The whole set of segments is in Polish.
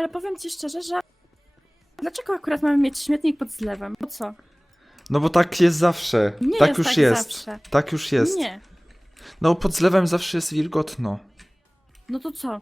ale powiem ci szczerze, że... Dlaczego akurat mamy mieć śmietnik pod zlewem? Po co? No bo tak jest zawsze. Nie tak jest już tak jest. zawsze. Tak już jest. Nie. No pod zlewem zawsze jest wilgotno. No to co?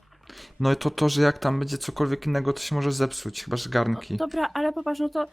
No i to to, że jak tam będzie cokolwiek innego, to się może zepsuć, chyba że garnki. Dobra, ale popatrz, no to...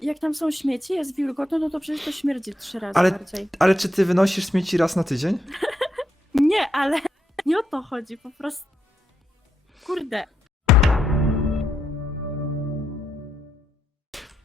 Jak tam są śmieci, jest wilgotno, no to przecież to śmierdzi trzy razy Ale- bardziej. Ale czy ty wynosisz śmieci raz na tydzień? Nie, ale nie o to chodzi, po prostu... Kurde.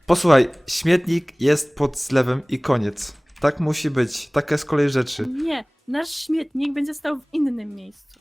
Posłuchaj, śmietnik jest pod zlewem i koniec. Tak musi być. Taka jest kolej rzeczy. Nie, nasz śmietnik będzie stał w innym miejscu.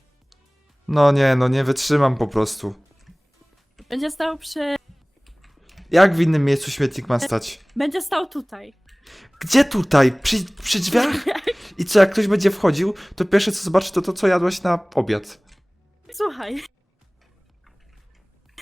No nie, no nie wytrzymam po prostu. Będzie stał przy... Jak w innym miejscu śmietnik ma stać? Będzie stał tutaj. Gdzie tutaj? Przy, przy drzwiach? I co, jak ktoś będzie wchodził, to pierwsze co zobaczy to to, co jadłaś na obiad. Słuchaj.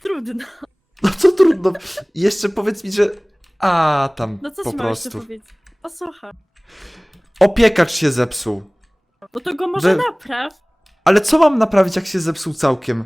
Trudno. No co trudno. Jeszcze powiedz mi, że... A, tam No co po ci mam jeszcze prostu. powiedzieć? Posłuchaj. Opiekacz się zepsuł. No to go może We- napraw. Ale co mam naprawić, jak się zepsuł całkiem?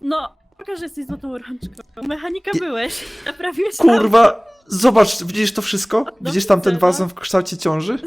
No, pokaż, że jesteś złotą rączką. Mechanika I- byłeś. Naprawiłeś auto. Kurwa, zobacz, widzisz to wszystko? No Widzisz tam ten no. wazon w kształcie ciąży?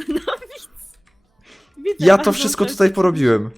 Widzę Ja to bardzo wszystko tutaj porobiłem.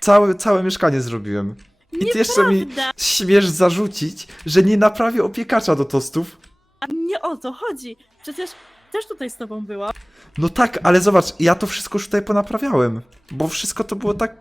Całe, całe mieszkanie zrobiłem. I ty jeszcze mi Nieprawda. śmiesz zarzucić, że nie naprawię opiekacza do tostów? A Nie o to chodzi. Przecież też tutaj z tobą była. No tak, ale zobacz, ja to wszystko już tutaj ponaprawiałem. Bo wszystko to było tak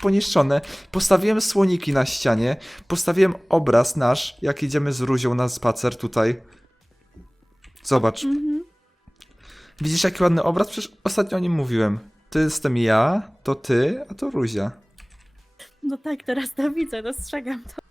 poniszczone. Postawiłem słoniki na ścianie, postawiłem obraz nasz, jak idziemy z Ruzią na spacer tutaj. Zobacz. Mhm. Widzisz jaki ładny obraz? Przecież ostatnio o nim mówiłem. To jestem ja, to ty, a to Ruzia. No tak, teraz to widzę, dostrzegam to.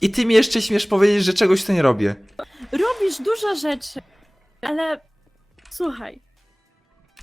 I ty mi jeszcze śmiesz powiedzieć, że czegoś tu nie robię. Robisz dużo rzeczy, ale słuchaj,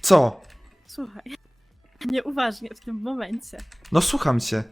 Co? słuchaj. Nieuważnie w tym momencie. No słucham cię.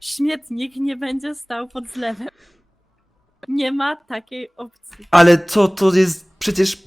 Śmietnik nie będzie stał pod zlewem. Nie ma takiej opcji. Ale co to jest przecież.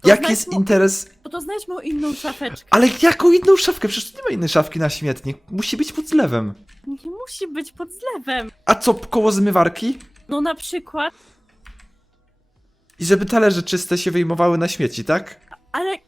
To Jaki znajdź jest mu- interes? No to znajdź mu inną szafeczkę. Ale jaką inną szafkę? Przecież tu nie ma innej szafki na śmietnik. Musi być pod zlewem. Nie musi być pod zlewem. A co, koło zmywarki? No na przykład, I żeby talerze czyste się wyjmowały na śmieci, tak? ale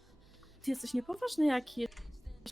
ty jesteś niepoważny jaki.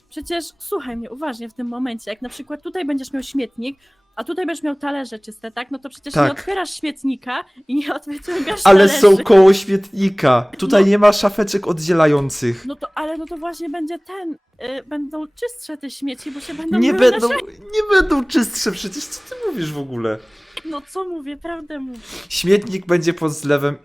Przecież słuchaj mnie uważnie w tym momencie. Jak na przykład tutaj będziesz miał śmietnik, a tutaj będziesz miał talerze czyste, tak? No to przecież Tak. nie otwierasz śmietnika i nie wyciągasz Ale talerzy. są koło śmietnika. Tutaj No. nie ma szafeczek oddzielających. No to, ale no to właśnie będzie ten, y, będą czystsze te śmieci, bo się będą Nie myły będą, nie będą czystsze przecież. Co ty mówisz w ogóle? No co mówię, prawdę mówię. Śmietnik będzie pod zlewem,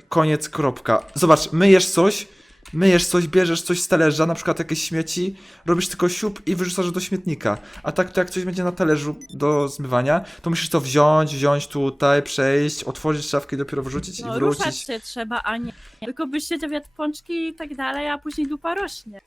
koniec, kropka. Zobacz, myjesz coś, myjesz coś, bierzesz coś z talerza, na przykład jakieś śmieci, robisz tylko siup i wyrzucasz do śmietnika. A tak to jak coś będzie na talerzu do zmywania, to musisz to wziąć, wziąć tutaj, przejść, otworzyć szafkę i dopiero wrzucić No i ruszać wrócić. się trzeba, a nie. Tylko byś siedział jak pączki i tak dalej, a później dupa rośnie.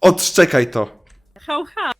Odszczekaj to. Hał, ha.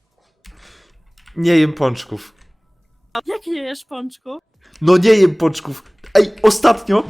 Nie jem pączków. Jak nie jesz pączku? No nie jem pączków. Ej, ostatnio,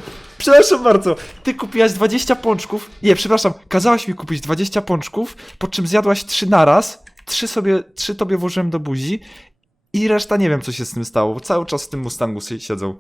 przepraszam bardzo, ty kupiłaś 20 pączków. Nie, przepraszam, kazałaś mi kupić 20 pączków, po czym zjadłaś 3 naraz, 3 sobie, 3 tobie włożyłem do buzi i reszta nie wiem co się z tym stało, cały czas w tym Mustangu si- siedzą.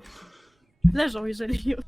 Leżą, jeżeli już.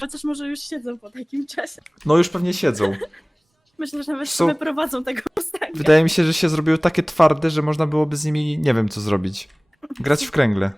Chociaż może już siedzą po takim czasie. No już pewnie siedzą. Myślę, że nawet Są- sobie prowadzą tego Mustanga. Wydaje mi się, że się zrobiły takie twarde, że można byłoby z nimi nie wiem co zrobić. Grać w kręgle.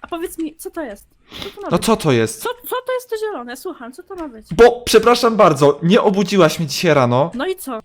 A powiedz mi, co to jest? Co to ma No być? co to jest? Co, co to jest to zielone? Słucham, co to ma być? Bo, przepraszam bardzo, nie obudziłaś mnie dzisiaj rano. No i co?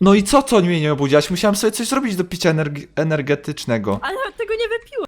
No i co, co mnie nie obudziłaś? Musiałem sobie coś zrobić do picia energi- energetycznego. Ale tego nie wypiłem.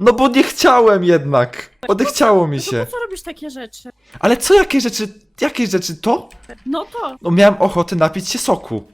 No bo nie chciałem jednak. Odechciało mi No to się. po co robisz takie rzeczy? Ale co, jakie rzeczy, jakie rzeczy to? No to, No miałem ochotę napić się soku.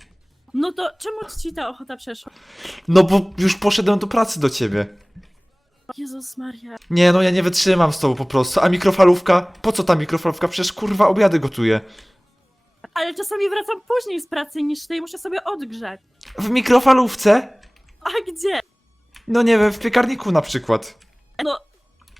no to czemu ci ta ochota przeszła? No bo już poszedłem do pracy do ciebie. Jezus Maria. Nie, no ja nie wytrzymam z tobą po prostu. A mikrofalówka? Po co ta mikrofalówka? Przecież kurwa obiady gotuję. Ale czasami wracam później z pracy niż ty i muszę sobie odgrzać. W mikrofalówce? A gdzie? No nie wiem, w piekarniku na przykład. No,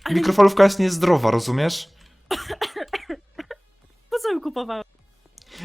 ale Mikrofalówka jest niezdrowa, rozumiesz? po co ją kupowałem?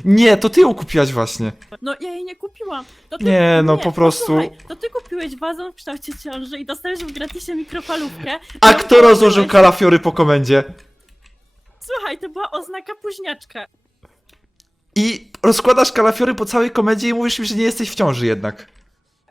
Nie, to ty ją kupiłaś właśnie. No ja jej nie kupiłam. To ty, Nie, no po prostu- Posłuchaj, to ty kupiłeś kupiłeś wazon w kształcie ciąży i dostałeś w gratisie mikrofalówkę. A No, kto to rozłożył byłeś- kalafiory po komendzie? Słuchaj, to była oznaka późniaczka. I rozkładasz kalafiory po całej komendzie i mówisz mi, że nie jesteś w ciąży jednak.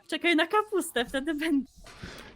Czekaj na kapustę, wtedy będę.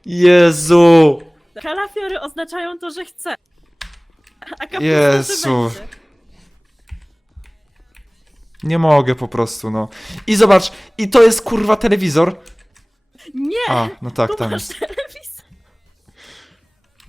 Jezu! Kalafiory oznaczają to, że chcę. A kapusta, Jezu. że będzie. Nie mogę po prostu, no. I zobacz, i to jest kurwa telewizor. Nie! A, no tak, tu tam masz jest. telewizor.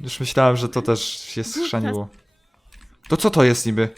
Już myślałem, że to też się schrzaniło. To co to jest niby?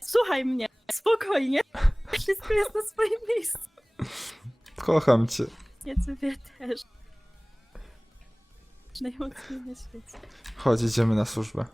Słuchaj mnie, spokojnie. Wszystko jest na swoim miejscu. Kocham cię. Ja ciebie też. Najmocniej na świecie. Chodź, idziemy na służbę.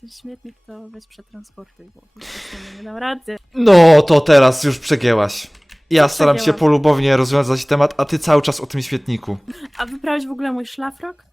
Ten śmietnik to weź przetransportuj, bo po prostu nie dam rady. No, to teraz już przegięłaś. Ja staram się przegięłam? polubownie rozwiązać temat, a ty cały czas o tym świetniku. A wybrałeś w ogóle mój szlafrok?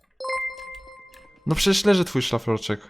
No przecież leży twój szlafroczek.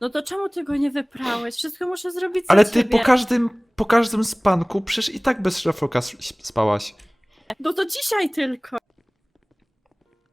No to czemu ty go nie wyprałeś? Wszystko muszę zrobić Ale ty ciebie. po każdym, po każdym spanku przecież i tak bez szlafroka s- spałaś. No to dzisiaj tylko.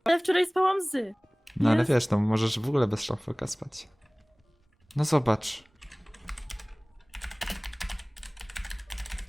Ale wczoraj spałam z. No ale Jest. wiesz, no możesz w ogóle bez szlafroka spać. No zobacz.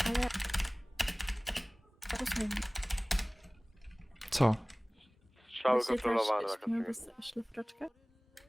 Ale... Co? Strzały kontrolowane też na śpimy Kasynie. bez szlafroczka?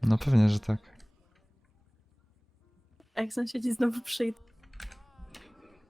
No pewnie, że tak. A jak sąsiedzi znowu przyjdą?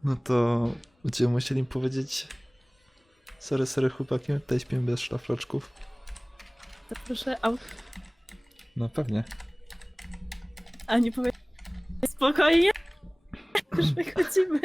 No to będziemy musieli im powiedzieć sorry, sorry chłopaki, tutaj śpimy bez szlafroczków. To proszę aut... No pewnie. A nie powie... Spokojnie. Już wychodzimy.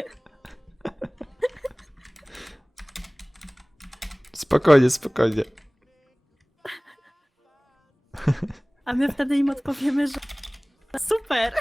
Spokojnie, spokojnie. A my wtedy im odpowiemy, że super.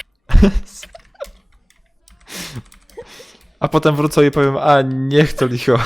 A potem wrócę i powiem, a niech to licho.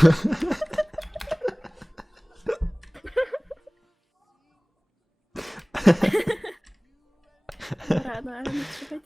Dobra, no ale nie trzeba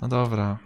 No dobra.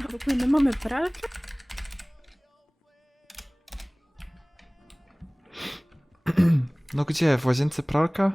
A w ogóle my mamy pralkę? No gdzie? W łazience pralka?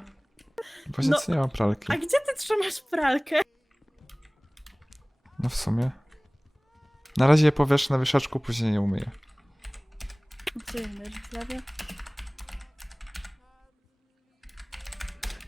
W łazience nie ma pralki. A gdzie ty trzymasz pralkę? No w sumie. Na razie je powiesz na wieszaczku, później je umyję. Gdzie jesteś w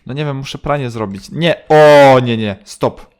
No nie wiem, muszę pranie zrobić. Nie! O, nie, nie, stop.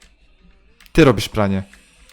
Ty robisz pranie.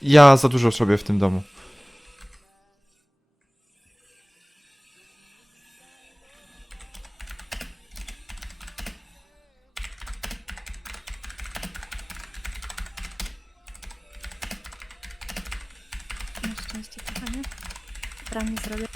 Ja za dużo robię w tym domu. Szczęście, kochanie. Pranie zrobię.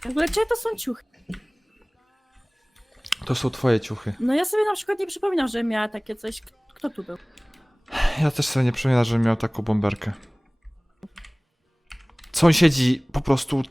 W ogóle czyje to są ciuchy? To są twoje ciuchy. No ja sobie na przykład nie przypominam, że miała takie coś. K- Kto tu był? Ja też sobie nie przypominam, żebym miał taką bomberkę. Sąsiedzi po prostu...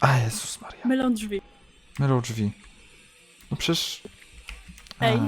A Jezus Maria. Mylą drzwi. Mylą drzwi. No przecież... Ej,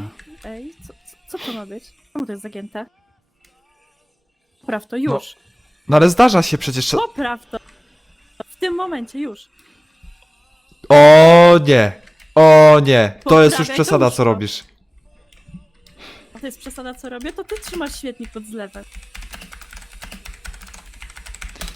A. ej, co, co, co to ma być? Czemu to jest zagięte? Popraw to już. No ale zdarza się przecież... Popraw to. W tym momencie już. O nie! O nie! To jest już przesada, to co łóżko. robisz. A to jest przesada, co robię, to ty trzymasz świetnik pod zlewem.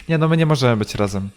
Nie, no my nie możemy być razem.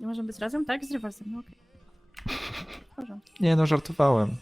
Nie możemy być razem, tak? Zrywasz ze mną, okej. W porządku, Nie, no żartowałem.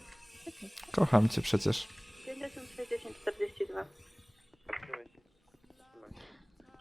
okej. Kocham cię przecież. 50, 60, 42.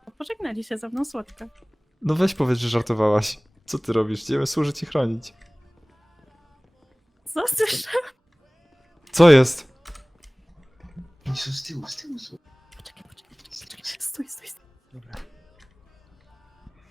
O, Pożegnali się ze mną słodko. No weź powiedz, że żartowałaś. Co ty robisz? Idziemy służyć i chronić. Co słyszałam? Co jest? Oni są z tyłu, z tyłu są. Poczekaj, poczekaj, poczekaj. Stój, stój, stój. Dobra.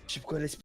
Szybko, ale sp-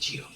Cicho.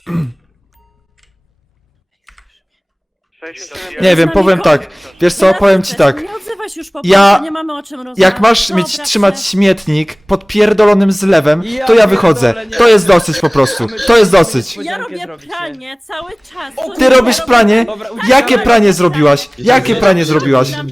61. Nie wiem, powiem tak. Wiesz co, powiem ci tak. Weź już po Ja- nie mamy o czym rozmawiać. Jak masz Dobra, mieć trzymać prze- śmietnik pod pierdolonym zlewem, Ja to ja pierdolę, wychodzę. nie. To jest dosyć po prostu. To jest dosyć. Ja robię zrobicie. pranie cały czas. Co Ty nie robisz robię- pranie? Dobra, Jakie pranie tak. zrobiłaś? Jakie pranie zrobiłaś? Tam.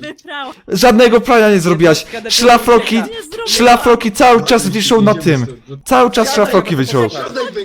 Żadnego prania nie zrobiłaś. Szlafroki, Nie zrobiłam. szlafroki cały czas wiszą na tym. Cały czas szlafroki wiszą.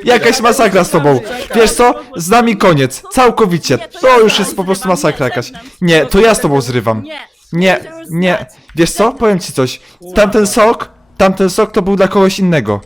Jakaś masakra z tobą. Wiesz co? Z nami koniec. Całkowicie. To już jest po prostu masakra nie, jakaś. Nie, to ja z tobą zrywam. Nie. Nie, już nie. znać. Wiesz co? Powiem ci coś. Tamten sok, tamten sok to był dla kogoś innego.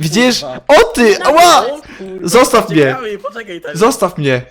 Widzisz? O ty! Ała! Zostaw mnie! Poczekaj tak. Zostaw mnie!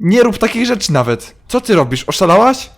Nie rób takich rzeczy nawet. Co ty robisz? Oszalałaś? To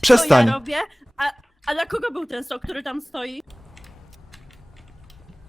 Przestań. ja robię. A, a dla kogo był ten sok, który tam stoi?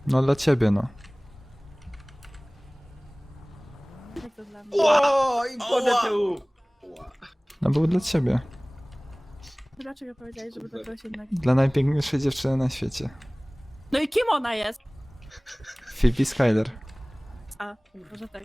No dla ciebie, no. Jak to dla mnie? O, i. No był dla ciebie. Dlaczego powiedziałeś, żeby dla kogoś innego? Dla najpiękniejszej dziewczyny na świecie. No i kim ona jest? Phoebe Skyler. A, może tak.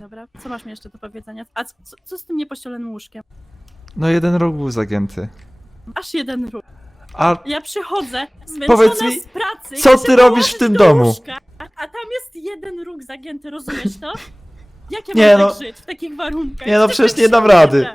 Dobra, co masz mi jeszcze do powiedzenia? A co, co- z tym niepościelonym łóżkiem? No jeden rok był zagięty. Aż jeden róg. A Ja przychodzę, zmęczona Powiedz mi, z pracy. co chcę ty robisz położyć w tym do domu? Łóżka, a, a tam jest jeden róg zagięty, rozumiesz to? Jak ja Nie mam no. tak żyć w takich warunkach? Nie no, Chcę przecież nie dam rady.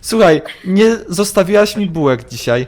Słuchaj, nie zostawiłaś mi bułek dzisiaj.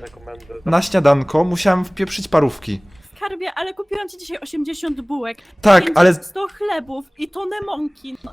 Na śniadanko musiałem wpieprzyć parówki. Skarbie, ale kupiłam ci dzisiaj 80 bułek. Tak, ale 100 chlebów i tonę mąki. No,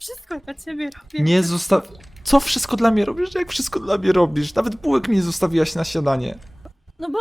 wszystko dla ciebie robię. nie zostaw... Co wszystko dla mnie robisz? Jak wszystko dla mnie robisz? Nawet bułek mi nie zostawiłaś na śniadanie. No bo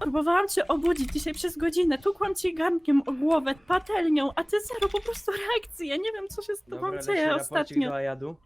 próbowałam cię obudzić dzisiaj przez godzinę, tukłam ci garnkiem o głowę, patelnią, a ty zero po prostu reakcji. Ja nie wiem, co się z tobą dzieje ostatnio. do Ajadu.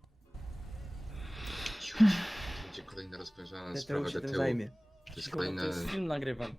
Będzie kolejna rozpężana Ja sprawa się tym DTU. zajmie. To jest kolejna... to jest film nagrywam.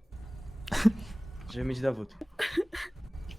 Żeby mieć dowód.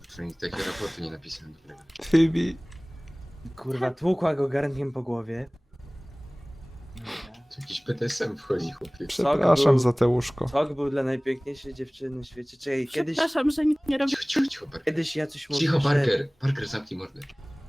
Przynajmniej takie raporty nie napisałem dobrego. Phoebe... Kurwa, tłukła go garnkiem po głowie. To jakiś PTSM wchodzi, chłopie. Przepraszam był- za te łóżko. Sok był dla najpiękniejszej dziewczyny na świecie. Czekaj, kiedyś, Przepraszam, że nic nie robię. Cicho, cicho, cicho, Parker. kiedyś ja coś mówiłem, Cicho, że... Parker. Parker, zamknij mordę.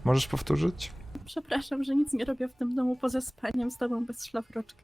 Możesz powtórzyć? Przepraszam, że nic nie robię w tym domu poza spaniem z tobą bez szlafroczka.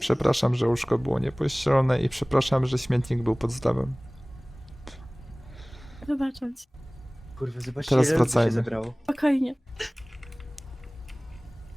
Przepraszam, że łóżko było niepościelone i przepraszam, że śmietnik był pod zlewem. Wybaczam ci. Kurwa, zobaczcie Teraz ile ludzi wracajmy. się zebrało. Spokojnie.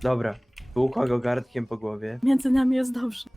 Dobra, tłukła go garnkiem po głowie. Między nami jest dobrze.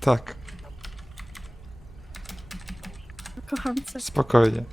Tak, Kocham cię. spokojnie.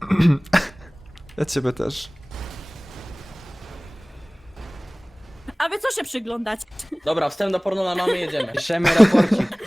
ja ciebie też. A wy co się przyglądacie? Dobra, wstęp do porno mamy, jedziemy. Piszemy raporcik.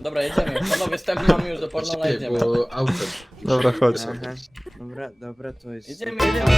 Dobra, jedziemy. Panowie, wstęp mamy już do porno, Czekaj, jedziemy. bo autem. Dobra, chodź. Aha. Dobra, dobra, to jest... Jedziemy, jedziemy.